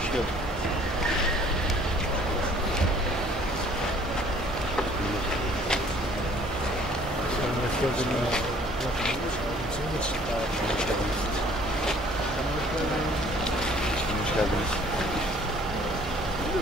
mochila. Hoş geldiniz.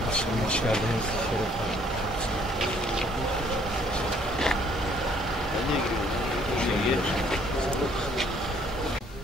Başkanım hoş geldiniz. Şeref Ben niye giriyorum? Şey,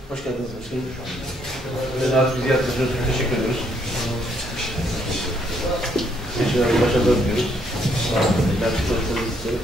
Hoş geldiniz başkanım. Vedat bizi yatırdığınız için teşekkür ediyoruz. Ederim. Başarılar diliyoruz. Ben çalışmanızı isterim.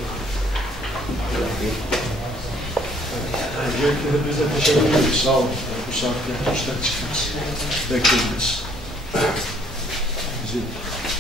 Öncelikle hepinize teşekkür ederiz. Sağ olun. Bu saatte işten çıktınız. Beklediniz. Bizi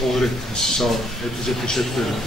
olur ettiniz. Sağ olun. Hepinize teşekkür ederim.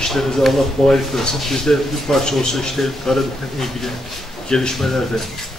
İşlerinize Allah kolaylık versin. Biz de bir parça olsa işte Karabük'le ilgili gelişmelerde,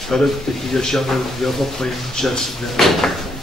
Karabük'teki yaşayanların refah payının içerisinde,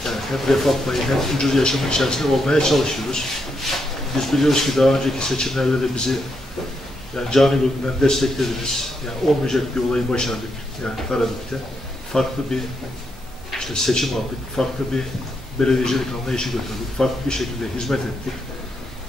yani hem refah payı hem ucuz yaşamın içerisinde olmaya çalışıyoruz. Biz biliyoruz ki daha önceki seçimlerde de bizi yani cani gönülden desteklediniz. Yani olmayacak bir olayı başardık. Yani Karabük'te. Farklı bir işte seçim aldık. Farklı bir belediyecilik anlayışı götürdük. Farklı bir şekilde hizmet ettik.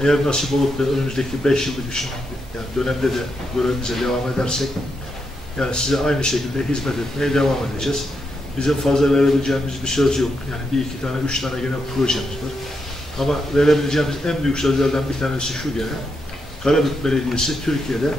Eğer nasip olup da önümüzdeki 5 yıllık için yani dönemde de görevimize devam edersek yani size aynı şekilde hizmet etmeye devam edeceğiz. Bizim fazla verebileceğimiz bir söz yok. Yani bir iki tane, üç tane gene projemiz var. Ama verebileceğimiz en büyük sözlerden bir tanesi şu gene. Karabük Belediyesi Türkiye'de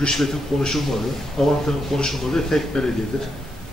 rüşvetin konuşulmadığı, avantajın konuşulmadığı tek belediyedir.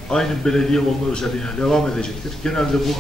Aynı belediye olma özelliğine devam edecektir. Genelde bu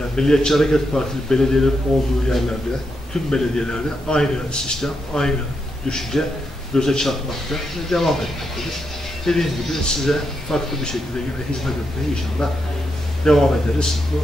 yani Milliyetçi Hareket Partili belediyelerin olduğu yerlerde, tüm belediyelerde aynı sistem, aynı düşünce göze çarpmakta devam etmektedir. Dediğim gibi size farklı bir şekilde yine hizmet etmeye inşallah devam ederiz. Bu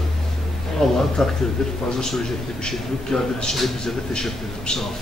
Allah'ın takdiridir. Fazla söyleyecek de bir şey yok. Geldiğiniz için hepinize de teşekkür ederim. Sağ olun.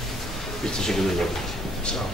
Biz teşekkür ederiz. Sağ olun.